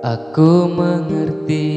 Aku mengerti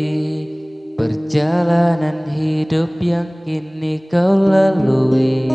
perjalanan hidup yang kini kau lalui.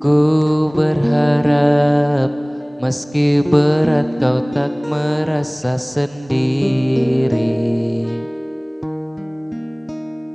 Ku berharap meski berat kau tak merasa sendiri.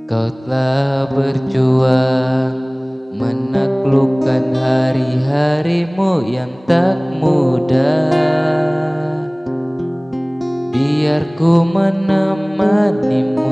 Kau telah berjuang menaklukkan hari-harimu yang tak mudah Biar ku menemanimu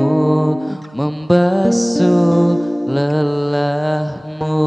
Membasuh lelahmu.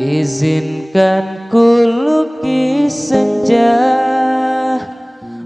Izinkan ku lukis senja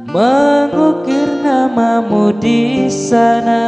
Mengukir namamu di sana.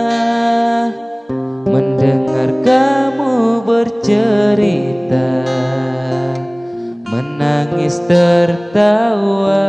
Mendengar kamu bercerita Menangis tertawa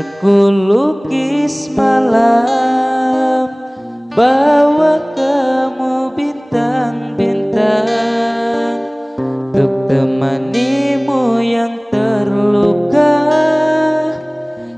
ku lukis malam Bawa kamu bintang-bintang. Untuk temanimu yang terluka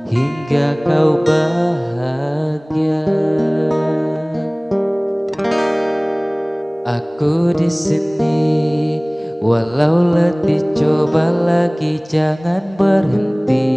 Hingga kau bahagia. Aku di sini Walau letih coba lagi jangan berhenti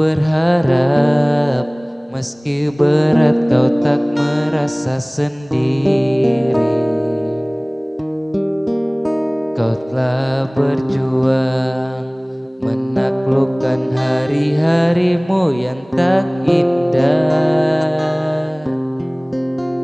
berharap meski berat kau tak merasa sendiri. Kau telah berjuang menaklukkan hari-harimu yang tak indah.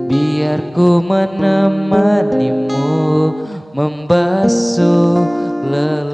Biar ku menemanimu membasuh lelahmu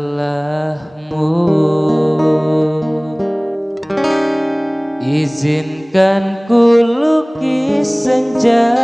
Izinkan ku lukis senja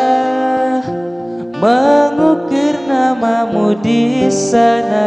Mengukir namamu di sana.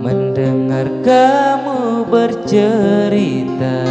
Mendengar kamu bercerita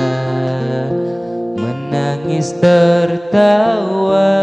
Menangis tertawa.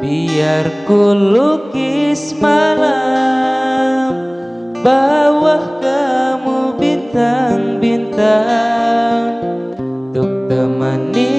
Biar ku lukis malam Bawah kamu bintang-bintang Untuk temanimu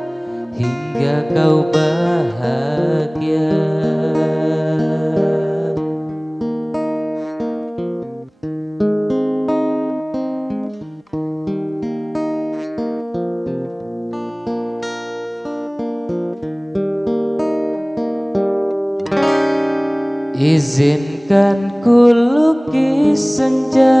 Izinkan ku lukis senja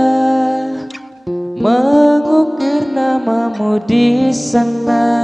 Mengukir namamu di sana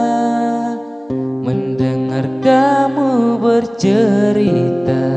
Mendengar kamu bercerita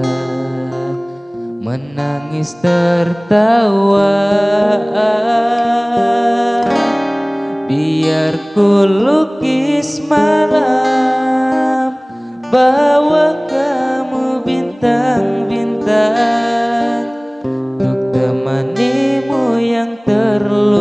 Menangis tertawa. Biar ku lukis malam Bawa kamu bintang Terlalu.